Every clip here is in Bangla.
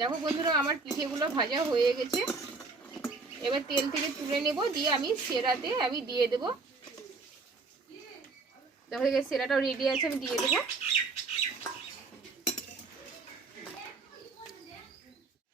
দেখো বন্ধুরা, আমার পিঠেগুলো ভাজা হয়ে গেছে। এবার তেল থেকে তুলে নেব, দিয়ে আমি সেরাতে আমি দিয়ে দেবো। দেখো সেরাটাও রেডি আছে, আমি দিয়ে দেবো।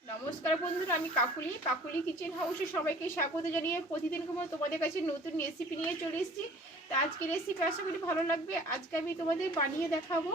নমস্কার বন্ধুরা, আমি কাকুলি। কাকুলি কিচেন হাউসে সবাইকে স্বাগত জানিয়ে প্রতিদিন মতো তোমাদের কাছে নতুন রেসিপি নিয়ে চলে এসেছি। তা আজকে রেসিপি আশা করি ভালো লাগবে। আজকে আমি তোমাদের বানিয়ে দেখাবো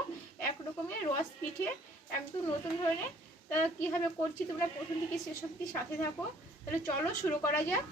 এক রকমের রস পিঠে, একদম নতুন ধরনের। তা কীভাবে করছি তোমরা প্রথম থেকে শেষ অব্দি সাথে থাকো। তাহলে চলো শুরু করা যাক।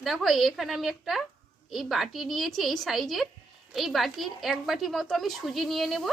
দেখো, এখানে আমি একটা এই বাটি নিয়েছি এই সাইজের। এই বাটির এক বাটি মতো আমি সুজি নিয়ে নেব।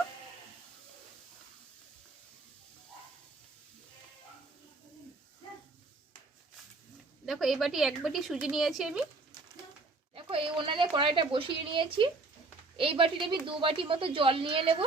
দেখো, এই বাটি এক বাটি সুজি নিয়েছি আমি। দেখো, এই ওনারে কড়াইটা বসিয়ে নিয়েছি। এই বাটির আমি দু বাটি মতো জল নিয়ে নেব।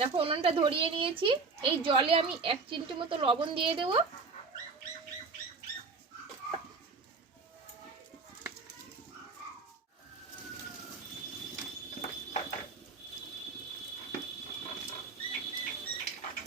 দেখো উনুনটা ধরিয়ে নিয়েছি। এই জলে আমি এক চিমটি মতো লবণ দিয়ে দেব।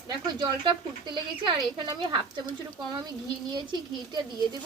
দেখো জলটা ফুটতে লেগেছে, আর এখানে আমি হাফ চামচের কম আমি ঘি নিয়েছি, ঘিটা দিয়ে দেব।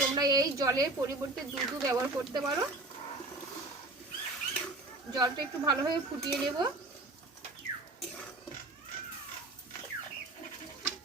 তোমরা এই জলের পরিবর্তে দুধও ব্যবহার করতে পারো। জলটা একটু ভালোভাবে ফুটিয়ে নেব।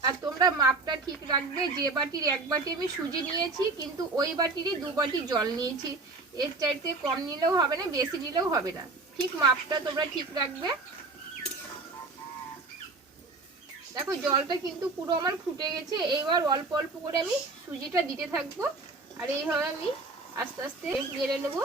আর তোমরা মাপটা ঠিক রাখবে, যে বাটির এক বাটি আমি সুজি নিয়েছি, কিন্তু ওই বাটিরই দু বাটি জল নিয়েছি। এর চাইতে কম নিলেও হবে না, বেশি নিলেও হবে না। ঠিক মাপটা তোমরা ঠিক রাখবে। দেখো, জলটা কিন্তু পুরো আমার ফুটে গেছে। এইবার অল্প অল্প করে আমি সুজিটা দিতে থাকব। আর এইভাবে আমি আস্তে আস্তে নেড়ে নেব।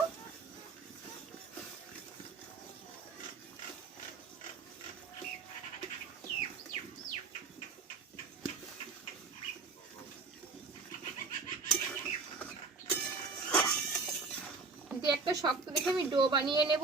একটা শক্ত দেখে আমি ডো বানিয়ে নেব।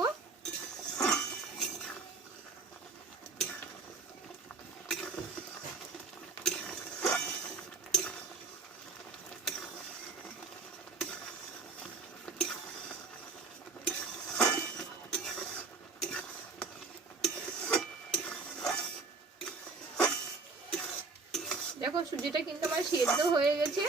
দেখো সুজিটা কিন্তু আমার সেদ্ধ হয়ে গেছে।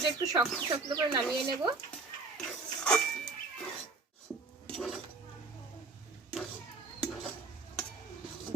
সুজিটা একটু শক্ত শক্ত করে নামিয়ে নেব।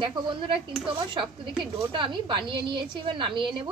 দেখো বন্ধুরা, কিন্তু আমার শক্ত দেখে ডোটা আমি বানিয়ে নিয়েছি, এবার নামিয়ে নেব।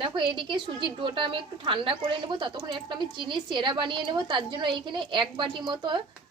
দেখো, এদিকে সুজির ডোটা আমি একটু ঠান্ডা করে নেব, ততক্ষণ একটা আমি চিনি সেরা বানিয়ে নেব, তার জন্য এইখানে এক বাটি মতো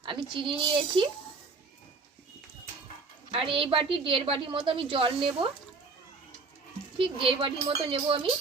আমি চিনি নিয়েছি। আর এই বাটি দেড় বাটি মতো আমি জল নেব। ঠিক দেড় বাটির মতো নেব আমি।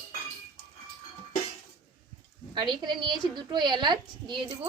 আর এখানে নিয়েছি দুটো এলাচ, দিয়ে দেব।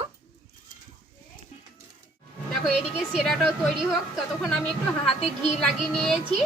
দেখো, এদিকে সেরাটাও তৈরি হোক। ততক্ষণ আমি একটু হাতে ঘি লাগিয়ে নিয়েছি।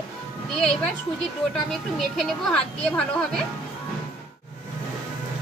দিয়ে এবার সুজির ডোটা আমি একটু মেখে নেব, হাত দিয়ে ভালোভাবে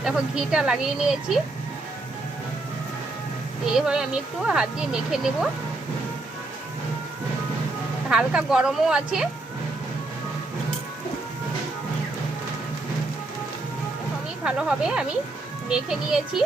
দেখো, ঘিটা লাগিয়ে নিয়েছি। এইভাবে আমি একটু হাত দিয়ে মেখে নেব। হালকা গরমও আছে। আমি ভালোভাবে আমি মেখে নিয়েছি।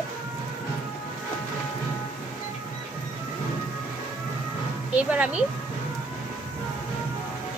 এবার আমি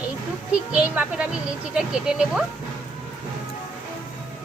এইটু ঠিক এই মাপের আমি লিচিটা কেটে নেব।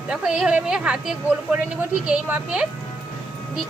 দেখো, এইভাবে আমি হাতে গোল করে নেব ঠিক এই মাপের।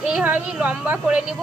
এইভাবে আমি লম্বা করে নেব।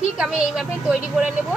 ঠিক আমি এই মাপে তৈরি করে নেব।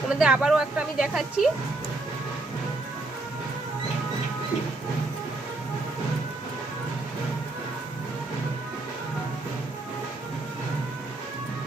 তোমাদের আবারও একটা আমি দেখাচ্ছি।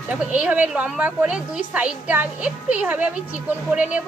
দেখো, এইভাবে লম্বা করে দুই সাইডটা আমি একটু এইভাবে আমি চিকন করে নেব।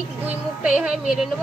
ঠিক দুই মুখটা এভাবে মেরে নেব।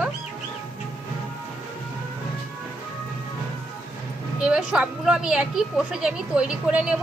এবার সবগুলো আমি একই পোষে আমি তৈরি করে নেব।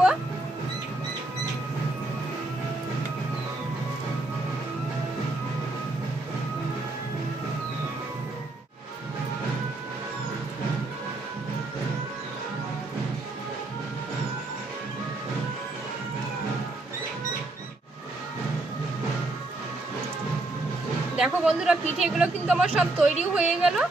দেখো বন্ধুরা পিঠেগুলো কিন্তু আমার সব তৈরি হয়ে গেল।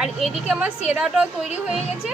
আর এদিকে আমার সেরাটাও তৈরি হয়ে গেছে।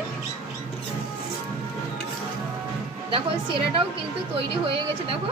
দেখো, সেরাটাও কিন্তু তৈরি হয়ে গেছে, দেখো।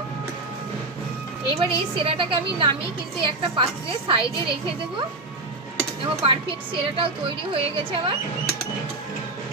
এবার এই সেরাটাকে আমি নামিয়ে কিন্তু একটা পাত্রে সাইডে রেখে দেব। দেখো পারফেক্ট সেরাটাও তৈরি হয়ে গেছে আমার।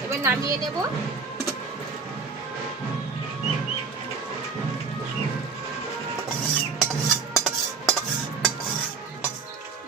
এবার নামিয়ে নেব।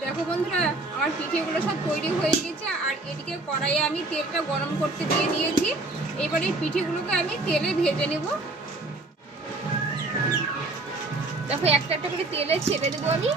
দেখো বন্ধুরা, আমার পিঠেগুলো সব তৈরি হয়ে গেছে, আর এদিকে কড়াইয়ে আমি তেলটা গরম করতে দিয়ে দিয়েছি। এবার পিঠেগুলোকে আমি তেলে ভেজে নেব। দেখো, একটা একটা করে তেলে ছেড়ে দেবো আমি।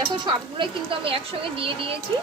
দেখো, সবগুলোই কিন্তু আমি একসঙ্গে দিয়ে দিয়েছি।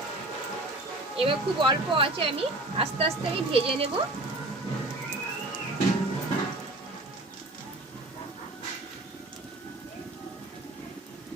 এবার খুব অল্প আছে, আমি আস্তে আস্তে আমি ভেজে নেব।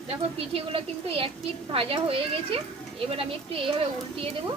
দেখো, পিঠেগুলো কিন্তু এক পিঠ ভাজা হয়ে গেছে। এবার আমি একটু এইভাবে উল্টিয়ে দেবো।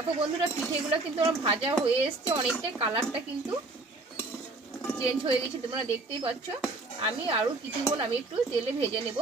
দেখো বন্ধুরা, পিঠেগুলো কিন্তু আমার ভাজা হয়ে এসছে, অনেকটাই কালারটা কিন্তু চেঞ্জ হয়ে গেছে, তোমরা দেখতেই পাচ্ছ। আমি আরও কিছুক্ষণ আমি একটু তেলে ভেজে নেব।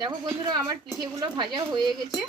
দেখো বন্ধুরা, আমার পিঠেগুলো ভাজা হয়ে গেছে।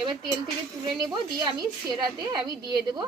এবার তেল থেকে তুলে নেব, দিয়ে আমি সেরাতে আমি দিয়ে দেব।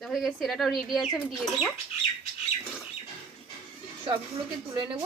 দেখো সেরাটাও রেডি আছে, আমি দিয়ে দেবো। সবগুলোকে তুলে নেব।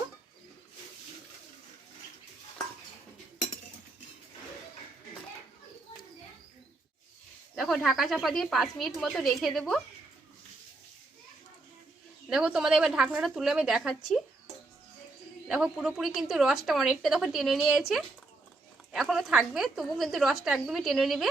দেখো, ঢাকা চাপা দিয়ে পাঁচ মিনিট মতো রেখে দেব। দেখো, তোমাদের এবার ঢাকনাটা তুলে আমি দেখাচ্ছি। দেখো, পুরোপুরি কিন্তু রসটা অনেকটা দেখো টেনে নিয়েছে। এখনও থাকবে, তবু কিন্তু রসটা একদমই টেনে নেবে।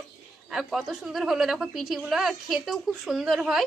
আর কত সুন্দর হলো দেখো পিঠিগুলো খেতেও খুব সুন্দর হয়।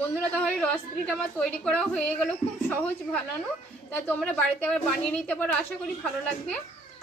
বন্ধুরা, তাহলে রসপিটা আমার তৈরি করা হয়ে গেল খুব সহজ বানানো। তাই তোমরা বাড়িতে আবার বানিয়ে নিতে পারো, আশা করি ভালো লাগবে।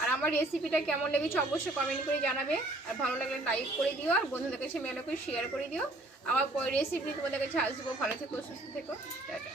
আর আমার রেসিপিটা কেমন লেগেছে অবশ্যই কমেন্ট করে জানাবে। আর ভালো লাগলে লাইক করে দিও, আর বন্ধুদের কাছে মেলো করে শেয়ার করে দিও। আমার রেসিপি তোমাদের কাছে আসব। ভালো থেকো, সুস্থ থেকো। টাটা।